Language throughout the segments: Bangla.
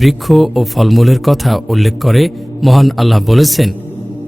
বৃক্ষ ও ফলমূলের কথা উল্লেখ করে মহান আল্লাহ বলেছেন,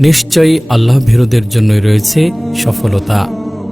নিশ্চয়ই আল্লাহ ভীরুদের জন্যই রয়েছে সফলতা,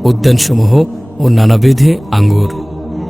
উদ্যানসমূহ ও নানাবিধে আঙ্গুর।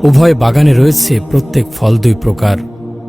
উভয় বাগানে রয়েছে প্রত্যেক ফল দুই প্রকার।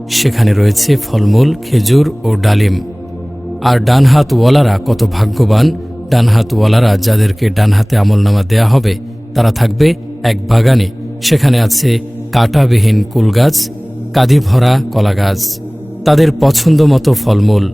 সেখানে রয়েছে ফলমূল, খেজুর ও ডালিম। আর ডানহাতওয়ালারা কত ভাগ্যবান ডানহাতওয়ালারা যাদেরকে ডানহাতে আমলনামা দেয়া হবে, তারা থাকবে এক বাগানে। সেখানে আছে কাঁটাবিহীন কুলগাছ কাঁদি ভরা কলাগাছ তাদের পছন্দ মতো ফলমূল।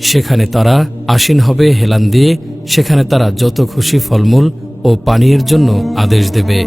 সেখানে তারা আসীন হবে হেলান দিয়ে, সেখানে তারা যত খুশি ফলমূল ও পানীয়ের জন্য আদেশ দেবে।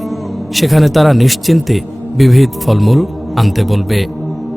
সেখানে তারা নিশ্চিন্তে বিবিধ ফলমূল আনতে বলবে।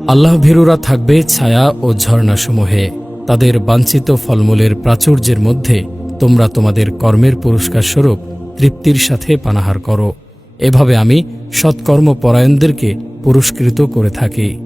আল্লাহ ভীরুরা থাকবে ছায়া ও ঝর্ণাসমূহে। তাদের বাঞ্ছিত ফলমূলের প্রাচুর্যের মধ্যে তোমরা তোমাদের কর্মের পুরস্কার স্বরূপ তৃপ্তির সাথে পানাহার করো। এভাবে আমি সৎকর্ম পরায়ণদেরকে পুরস্কৃত করে থাকি।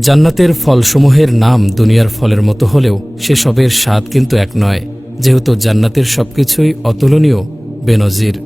জান্নাতের ফলসমূহের নাম দুনিয়ার ফলের মতো হলেও সেসবের স্বাদ কিন্তু এক নয়, যেহেতু জান্নাতের সবকিছুই অতুলনীয়, বেনজির।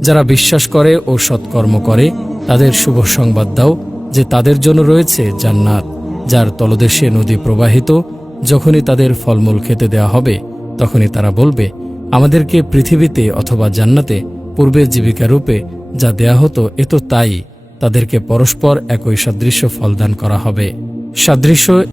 যারা বিশ্বাস করে ও সৎকর্ম করে, তাদের শুভ সংবাদ দাও যে তাদের জন্য রয়েছে জান্নাত, যার তলদেশে নদী প্রবাহিত। যখনই তাদের ফলমূল খেতে দেওয়া হবে, তখনই তারা বলবে, আমাদেরকে পৃথিবীতে অথবা জান্নাতে পূর্বের জীবিকা রূপে যা দেয়া হতো, এ তো তাই। তাদেরকে পরস্পর একই সাদৃশ্য ফলদান করা হবে। সাদৃশ্য